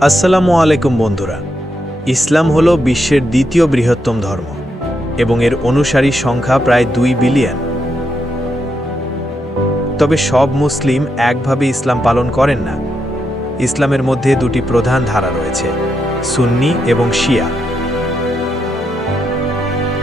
আসসালামু আলাইকুম বন্ধুরা। ইসলাম হল বিশ্বের দ্বিতীয় বৃহত্তম ধর্ম এবং এর অনুসারীর সংখ্যা প্রায় দুই বিলিয়ন। তবে সব মুসলিম একভাবে ইসলাম পালন করেন না। ইসলামের মধ্যে দুটি প্রধান ধারা রয়েছে, সুন্নি এবং শিয়া।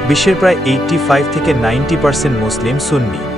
বিশ্বের প্রায় এইটটি ফাইভ থেকে নাইনটি পার্সেন্ট মুসলিম সুন্নি।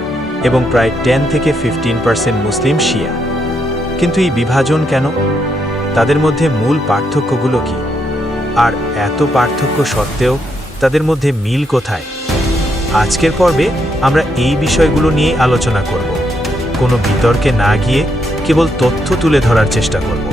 এবং প্রায় টেন থেকে ফিফটিন পার্সেন্ট মুসলিম শিয়া। কিন্তু এই বিভাজন কেন? তাদের মধ্যে মূল পার্থক্যগুলো কি? আর এত পার্থক্য সত্ত্বেও তাদের মধ্যে মিল কোথায়? আজকের পর্বে আমরা এই বিষয়গুলো নিয়ে আলোচনা করব। কোনো বিতর্কে না গিয়ে কেবল তথ্য তুলে ধরার চেষ্টা করব।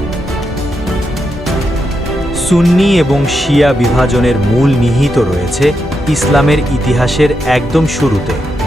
সুন্নি এবং শিয়া বিভাজনের মূল নিহিত রয়েছে ইসলামের ইতিহাসের একদম শুরুতে।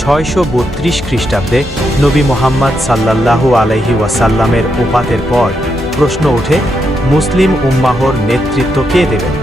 ছয়শো বত্রিশ খ্রিস্টাব্দে নবী মোহাম্মদ সাল্লাল্লাহু আলাইহি ওয়াসাল্লামের উপাতের পর প্রশ্ন ওঠে, মুসলিম উম্মাহর নেতৃত্ব কে দেবেন?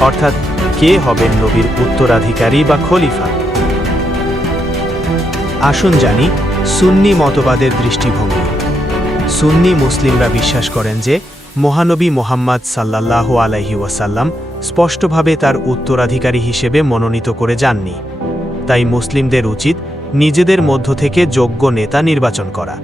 অর্থাৎ কে হবেন নবীর উত্তরাধিকারী বা খলিফা? আসুন জানি সুন্নি মতবাদের দৃষ্টিভঙ্গি। সুন্নি মুসলিমরা বিশ্বাস করেন যে মহানবী মোহাম্মদ সাল্লাল্লাহ আলাইহি ওয়াসাল্লাম স্পষ্টভাবে তার উত্তরাধিকারী হিসেবে মনোনীত করে যাননি। তাই মুসলিমদের উচিত নিজেদের মধ্য থেকে যোগ্য নেতা নির্বাচন করা।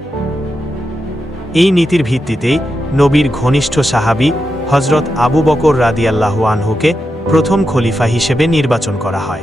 এই নীতির ভিত্তিতেই নবীর ঘনিষ্ঠ সাহাবি হজরত আবু বকর রাদিয়াল্লাহু আনহুকে প্রথম খলিফা হিসেবে নির্বাচন করা হয়।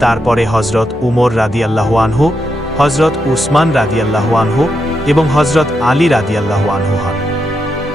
তারপরে হজরত উমর রাদিয়াল্লাহু আনহু হজরত উসমান রাদিয়াল্লাহু আনহু এবং হজরত আলী রাদিয়াল্লাহু আনহু হন।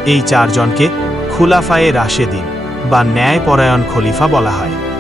এই চারজনকে খুলাফায়ে রাশেদিন বা ন্যায়পরায়ণ খলিফা বলা হয়।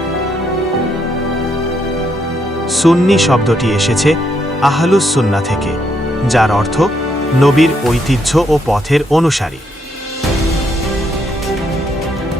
সুন্নি শব্দটি এসেছে আহলুস সুন্না থেকে, যার অর্থ নবীর ঐতিহ্য ও পথের অনুসারী।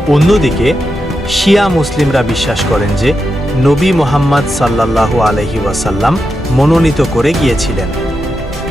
অন্যদিকে, শিয়া মুসলিমরা বিশ্বাস করেন যে নবী মোহাম্মদ সাল্লাল্লাহু আলহি ওয়াসাল্লাম মনোনীত করে গিয়েছিলেন।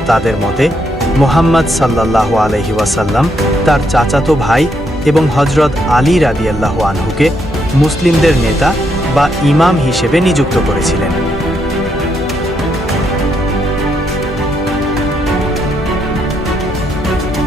তাদের মতে, মোহাম্মদ সাল্লাল্লাহু আলহি ওয়াসাল্লাম তার চাচাতো ভাই এবং হজরত আলী রাদিয়াল্লাহু আনহুকে মুসলিমদের নেতা বা ইমাম হিসেবে নিযুক্ত করেছিলেন।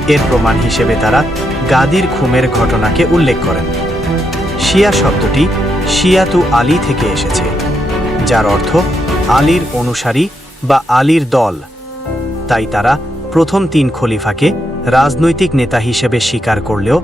এর প্রমাণ হিসেবে তারা গাদির খুমের ঘটনাকে উল্লেখ করেন। শিয়া শব্দটি শিয়াতু আলী থেকে এসেছে, যার অর্থ আলীর অনুসারী বা আলীর দল। তাই তারা প্রথম তিন খলিফাকে রাজনৈতিক নেতা হিসেবে স্বীকার করলেও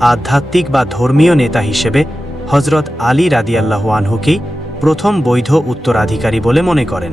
আধ্যাত্মিক বা ধর্মীয় নেতা হিসেবে হজরত আলী রাদিয়াল্লাহু আনহুকেই প্রথম বৈধ উত্তরাধিকারী বলে মনে করেন।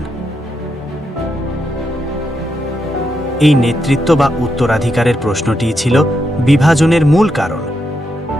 এই নেতৃত্ব বা উত্তরাধিকারের প্রশ্নটি ছিল বিভাজনের মূল কারণ,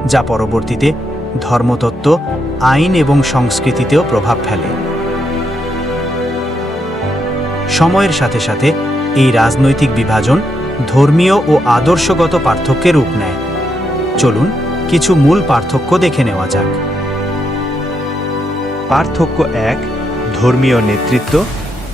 যা পরবর্তীতে ধর্মতত্ত্ব, আইন এবং সংস্কৃতিতেও প্রভাব ফেলে। সময়ের সাথে সাথে এই রাজনৈতিক বিভাজন ধর্মীয় ও আদর্শগত পার্থক্যের রূপ নেয়। চলুন কিছু মূল পার্থক্য দেখে নেওয়া যাক। পার্থক্য এক, ধর্মীয় নেতৃত্ব,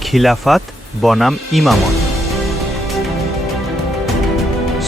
খিলাফাত, বনাম ইমামত।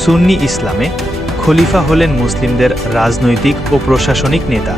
সুন্নি ইসলামে খলিফা হলেন মুসলিমদের রাজনৈতিক ও প্রশাসনিক নেতা।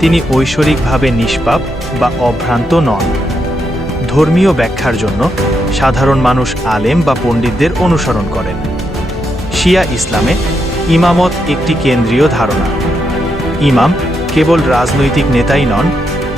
তিনি ঐশ্বরিকভাবে নিষ্পাপ বা অভ্রান্ত নন। ধর্মীয় ব্যাখ্যার জন্য সাধারণ মানুষ আলেম বা পণ্ডিতদের অনুসরণ করেন। শিয়া ইসলামে ইমামত একটি কেন্দ্রীয় ধারণা। ইমাম কেবল রাজনৈতিক নেতাই নন,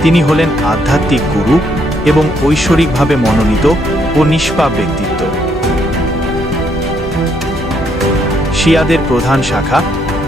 তিনি হলেন আধ্যাত্মিক গুরু এবং ঐশ্বরিকভাবে মনোনীত ও নিষ্পাপ ব্যক্তিত্ব। শিয়াদের প্রধান শাখা,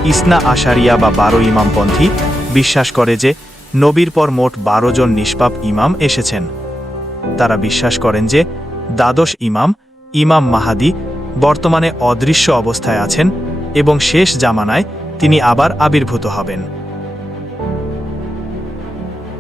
ইসনা আশারিয়া বা বারো ইমামপন্থী, বিশ্বাস করে যে নবীর পর মোট বারো জন নিষ্পাপ ইমাম এসেছেন। তারা বিশ্বাস করেন যে দ্বাদশ ইমাম ইমাম মাহাদি, বর্তমানে অদৃশ্য অবস্থায় আছেন এবং শেষ জামানায় তিনি আবার আবির্ভূত হবেন।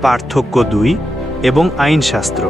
পার্থক্য দুই এবং আইনশাস্ত্র।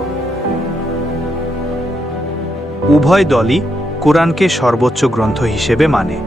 উভয় দলই কোরআনকে সর্বোচ্চ গ্রন্থ হিসেবে মানে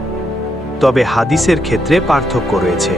তবে হাদিসের ক্ষেত্রে পার্থক্য রয়েছে।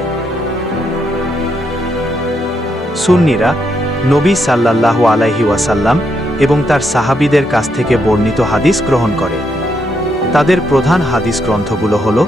সুন্নিরা নবী সাল্লাল্লাহু আলাইহি ওয়াসাল্লাম এবং তার সাহাবিদের কাছ থেকে বর্ণিত হাদিস গ্রহণ করে। তাদের প্রধান হাদিস গ্রন্থগুলো হল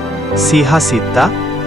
সিহা সিত্তা,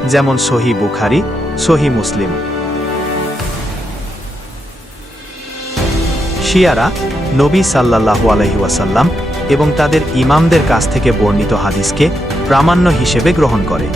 যেমন সহি বুখারি, সহি মুসলিম। শিয়ারা নবী সাল্লাল্লাহু আলাইহি ওয়াসাল্লাম এবং তাদের ইমামদের কাছ থেকে বর্ণিত হাদিসকে প্রামাণ্য হিসেবে গ্রহণ করে।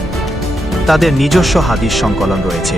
তাদের নিজস্ব হাদিস সংকলন রয়েছে,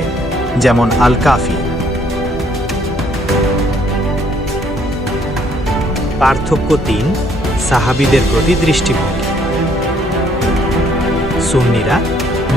যেমন আল কাফি পার্থক্য তিন, সাহাবিদের প্রতি দৃষ্টিভঙ্গি। সুন্নিরা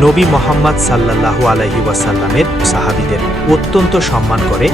নবী মোহাম্মদ সাল্লাল্লাহু আলাইহি ওয়াসাল্লামের সাহাবিদের অত্যন্ত সম্মান করে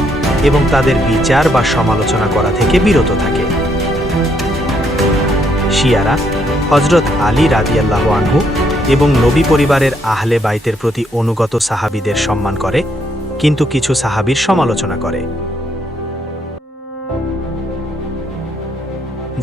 এবং তাদের বিচার বা সমালোচনা করা থেকে বিরত থাকে। শিয়ারা হজরত আলী রাদিয়াল্লাহ আনহু এবং নবী পরিবারের আহলে বাইতের প্রতি অনুগত সাহাবিদের সম্মান করে, কিন্তু কিছু সাহাবীর সমালোচনা করে।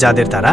যাদের তারা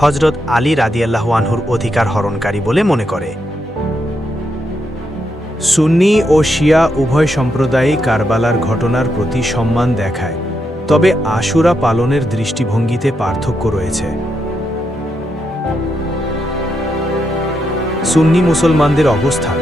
হজরত আলী রাদিয়াল্লাহ আনহুর অধিকার হরণকারী বলে মনে করে। সুন্নি ও শিয়া উভয় সম্প্রদায়ই কারবালার ঘটনার প্রতি সম্মান দেখায়, তবে আশুরা পালনের দৃষ্টিভঙ্গিতে পার্থক্য রয়েছে। সুন্নি মুসলমানদের অবস্থান।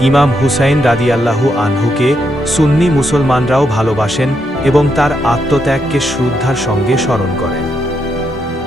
ইমাম হুসাইন রাদি রাদিয়াল্লাহু আনহুকে সুন্নি মুসলমানরাও ভালোবাসেন এবং তার আত্মত্যাগকে শ্রদ্ধার সঙ্গে স্মরণ করেন।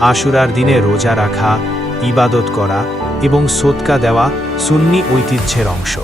আশুরার দিনে রোজা রাখা, ইবাদত করা এবং সোদকা দেওয়া সুন্নি ঐতিহ্যের অংশ।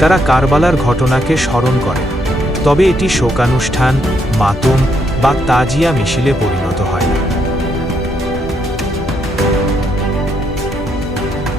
তারা কারবালার ঘটনাকে স্মরণ করে তবে এটি শোকানুষ্ঠান, মাতম বা তাজিয়া মিছিলে পরিণত হয় না।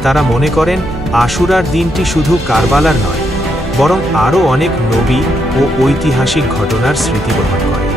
তারা মনে করেন, আশুরার দিনটি শুধু কারবালার নয়, বরং আরও অনেক নবী ও ঐতিহাসিক ঘটনার স্মৃতি বহন করে।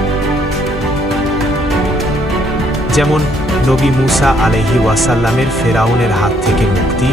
যেমন, নবী মুসা আলাইহি ওয়াসাল্লামের ফেরাউনের হাত থেকে মুক্তি,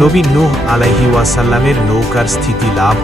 নবী নূহ আলাইহি ওয়াসাল্লামের নৌকার স্থিতি লাভ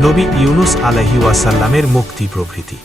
নবী ইউনুস আলাইহি ওয়াসাল্লামের মুক্তি প্রভৃতি।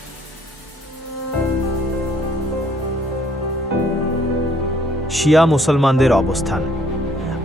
শিয়া মুসলমানদের অবস্থান।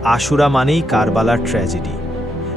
আশুরা মানেই কারবালার ট্র্যাজেডি,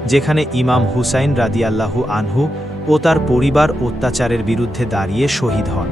যেখানে ইমাম হুসাইন রাদিয়াল্লাহু আনহু ও তার পরিবার অত্যাচারের বিরুদ্ধে দাঁড়িয়ে শহীদ হন।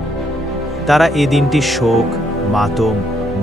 তারা এ দিনটি শোক, মাতম,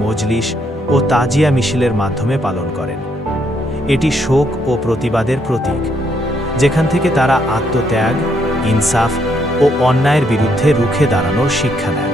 মজলিস ও তাজিয়া মিছিলের মাধ্যমে পালন করেন। এটি শোক ও প্রতিবাদের প্রতীক। যেখান থেকে তারা আত্মত্যাগ, ইনসাফ ও অন্যায়ের বিরুদ্ধে রুখে দাঁড়ানোর শিক্ষা নেন।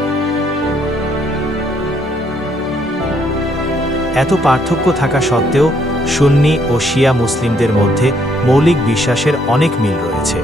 এত পার্থক্য থাকা সত্ত্বেও সুন্নি ও শিয়া মুসলিমদের মধ্যে মৌলিক বিশ্বাসের অনেক মিল রয়েছে।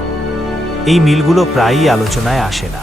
এই মিলগুলো প্রায়ই আলোচনায় আসে না।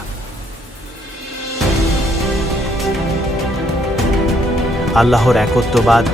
আল্লাহর একত্ববাদ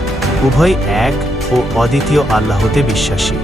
উভয় এক ও অদ্বিতীয় আল্লাহতে বিশ্বাসী।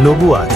নবুয়াত।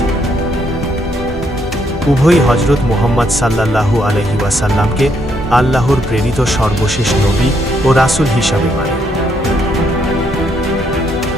উভয় হজরত মুহাম্মদ সাল্লাল্লাহু আলহি ওয়াসাল্লামকে আল্লাহর প্রেরিত সর্বশেষ নবী ও রাসূল হিসাবে মানে।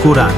কুরআন।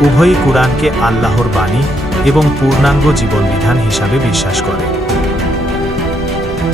উভয়ই কুরআনকে আল্লাহর বাণী এবং পূর্ণাঙ্গ জীবনবিধান হিসাবে বিশ্বাস করে।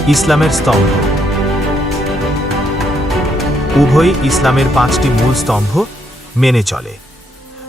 ইসলামের স্তম্ভ। উভয় ইসলামের পাঁচটি মূল স্তম্ভ মেনে চলে।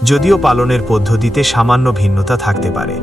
যদিও পালনের পদ্ধতিতে সামান্য ভিন্নতা থাকতে পারে।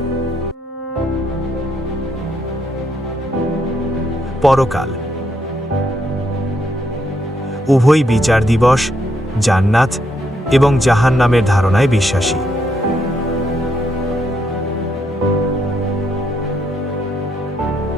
পরকাল। উভয় বিচার দিবস, জান্নাত এবং জাহান নামের ধারণায় বিশ্বাসী।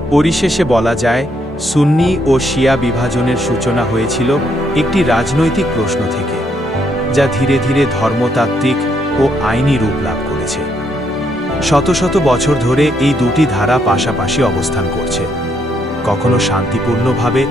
পরিশেষে বলা যায়, সুন্নি ও শিয়া বিভাজনের সূচনা হয়েছিল একটি রাজনৈতিক প্রশ্ন থেকে। যা ধীরে ধীরে ধর্মতাত্ত্বিক ও আইনি রূপ লাভ করেছে। শত শত বছর ধরে এই দুটি ধারা পাশাপাশি অবস্থান করছে। কখনো শান্তিপূর্ণভাবে,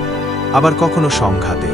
আবার কখনো সংঘাতে।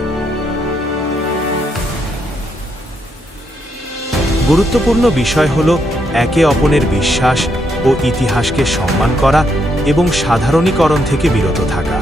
গুরুত্বপূর্ণ বিষয় হল একে অপরের বিশ্বাস ও ইতিহাসকে সম্মান করা এবং সাধারণীকরণ থেকে বিরত থাকা।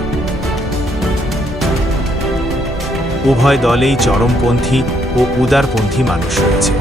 উভয় দলেই চরমপন্থী ও উদারপন্থী মানুষ রয়েছে।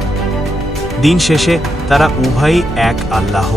দিন শেষে তারা উভয়ই এক আল্লাহ,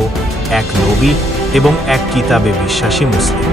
এক নবী এবং এক কিতাবে বিশ্বাসী মুসলিম।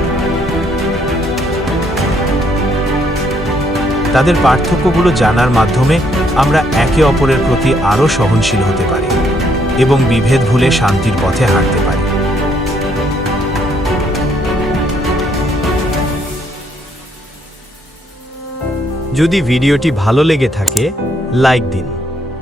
তাদের পার্থক্যগুলো জানার মাধ্যমে আমরা একে অপরের প্রতি আরও সহনশীল হতে পারি এবং বিভেদ ভুলে শান্তির পথে হাঁটতে পারি। যদি ভিডিওটি ভালো লেগে থাকে, লাইক দিন,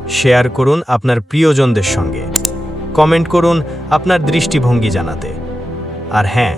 শেয়ার করুন আপনার প্রিয়জনদের সঙ্গে, কমেন্ট করুন আপনার দৃষ্টিভঙ্গি জানাতে। আর হ্যাঁ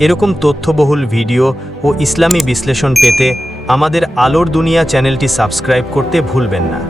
এরকম তথ্যবহুল ভিডিও ও ইসলামী বিশ্লেষণ পেতে আমাদের আলোর দুনিয়া চ্যানেলটি সাবস্ক্রাইব করতে ভুলবেন না।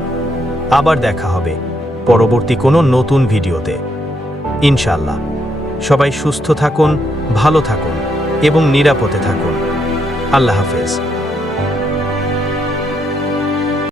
আবার দেখা হবে পরবর্তী কোনো নতুন ভিডিওতে। ইনশাল্লাহ সবাই সুস্থ থাকুন, ভালো থাকুন এবং নিরাপদে থাকুন। আল্লাহ হাফেজ।